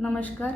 नमस्कार.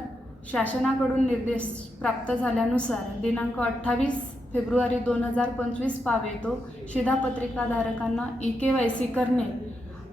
शासनाकडून निर्देश प्राप्त झाल्यानुसार दिनांक अठ्ठावीस फेब्रुवारी दोन हजार पंचवीस पावेतो शिधापत्रिकाधारकांना ई के वाय सी करणे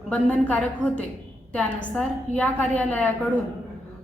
बंधनकारक होते. त्यानुसार या कार्यालयाकडून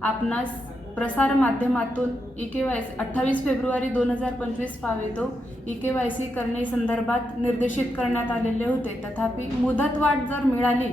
आपणास प्रसारमाध्यमातून ई के वाय अठ्ठावीस फेब्रुवारी दोन हजार पंचवीस पावेतो ई के वाय सी करणे संदर्भात निर्देशित करण्यात आलेले होते. तथापि मुदतवाढ जर मिळाली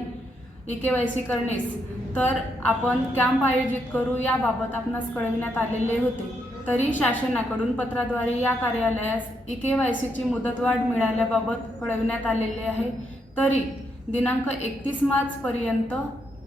ई के वाय सी करणेस तर आपण कॅम्प आयोजित करू याबाबत आपणास कळविण्यात आलेले होते. तरी शासनाकडून पत्राद्वारे या कार्यालयास ई के वाय सीची मुदतवाढ मिळाल्याबाबत कळविण्यात आलेले आहे. तरी दिनांक एकतीस मार्चपर्यंत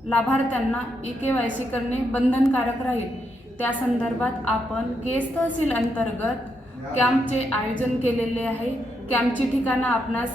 लाभार्थ्यांना ई के वाय सी करणे बंधनकारक राहील. त्या संदर्भात आपण केस तहसील अंतर्गत कॅम्पचे आयोजन केलेले आहे. कॅम्पची ठिकाणं आपणास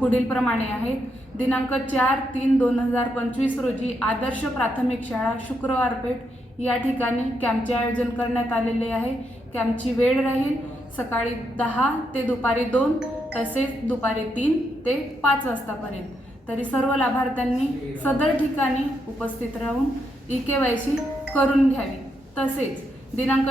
पुढीलप्रमाणे आहेत दिनांक चार तीन दोन हजार पंचवीस रोजी आदर्श प्राथमिक शाळा शुक्रवार पेठ या ठिकाणी कॅम्पचे आयोजन करण्यात आलेले आहे. कॅम्पची वेळ राहील सकाळी दहा ते दुपारी दोन तसेच दुपारी तीन ते पाच वाजतापर्यंत. तरी सर्व लाभार्थ्यांनी सदर ठिकाणी उपस्थित राहून ई के वाय सी करून घ्यावी. तसेच दिनांक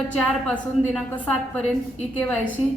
चारपासून दिनांक सातपर्यंत E K Y C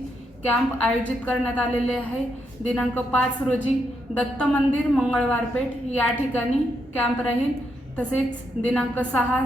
camp आयोजित करण्यात आलेले आहे. दिनांक पाच रोजी दत्त मंदिर मंगळवार पेठ या ठिकाणी कॅम्प राहील. तसेच दिनांक सहा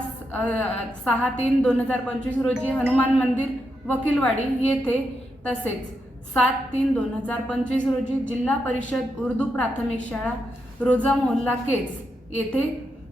सहा तीन दोन हजार पंचवीस रोजी हनुमान मंदिर वकीलवाडी येथे. तसेच सात तीन दोन हजार पंचवीस रोजी जिल्हा परिषद उर्दू प्राथमिक शाळा रोजा मोहल्ला केज येथे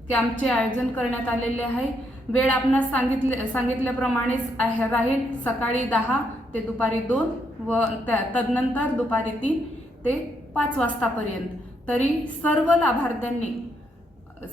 कॅम्पचे आयोजन करण्यात आलेले आहे. वेळ आपणास सांगितले सांगितल्याप्रमाणेच आहे राहील सकाळी दहा ते दुपारी दोन व त्या तदनंतर दुपारी तीन ते पाच वाजतापर्यंत. तरी सर्व लाभार्थ्यांनी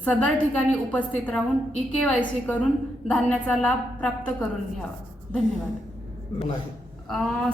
सदर ठिकाणी उपस्थित राहून ई के वाय सी करून धान्याचा लाभ प्राप्त करून घ्यावा. धन्यवाद.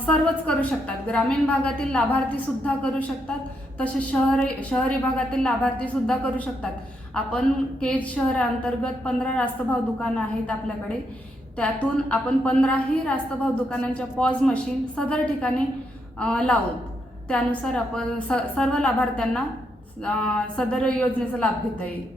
सर्वच करू शकतात. ग्रामीण भागातील लाभार्थी सुद्धा करू शकतात. तसेच शहरी शहरी भागातील लाभार्थी सुद्धा करू शकतात. आपण केज शहराअंतर्गत पंधरा रास्तभाव दुकानं आहेत आपल्याकडे. त्यातून आपण पंधराही रास्तभाव दुकानांच्या पॉज मशीन सदर ठिकाणी लावून लावू त्यानुसार आपण स सर्व लाभार्थ्यांना सदर योजनेचा लाभ घेता येईल.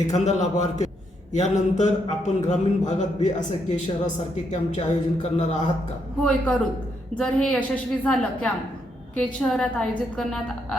एखादा लाभार्थी यानंतर आपण ग्रामीण भागात बी असं के शहरासारखे कॅम्पचे आयोजन करणार आहात का? होय करू जर हे यशस्वी झालं कॅम्प केज शहरात आयोजित करण्यात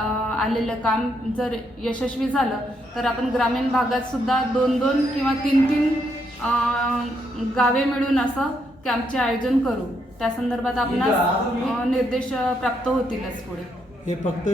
आलेलं काम जर यशस्वी झालं तर आपण ग्रामीण भागात सुद्धा दोन दोन किंवा तीन तीन गावे मिळून असं कॅम्पचे आयोजन करू. त्या संदर्भात आपणास निर्देश प्राप्त होतीलच पुढे. हे फक्त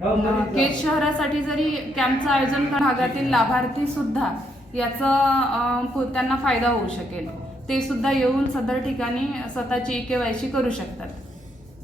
केज शहरासाठी जरी कॅम्पचं आयोजन भागातील लाभार्थी सुद्धा याचा त्यांना फायदा होऊ शकेल. ते सुद्धा येऊन सदर ठिकाणी स्वतःची के वाय सी करू शकतात.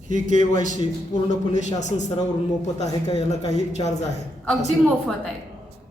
ही के वाय सी पूर्णपणे शासन स्तरावरून मोफत आहे का? याला काही चार्ज आहे? अगदी मोफत आहे.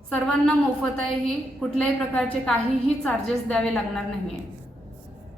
सर्वांना मोफत आहे ही. कुठल्याही प्रकारचे काहीही चार्जेस द्यावे लागणार नाहीये.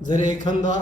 जर एखादा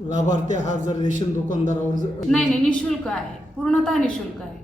लाभार्थी हा जर रेशन दुकानदारावर जर- नाही नाही निशुल्क आहे. पूर्णतः निशुल्क आहे.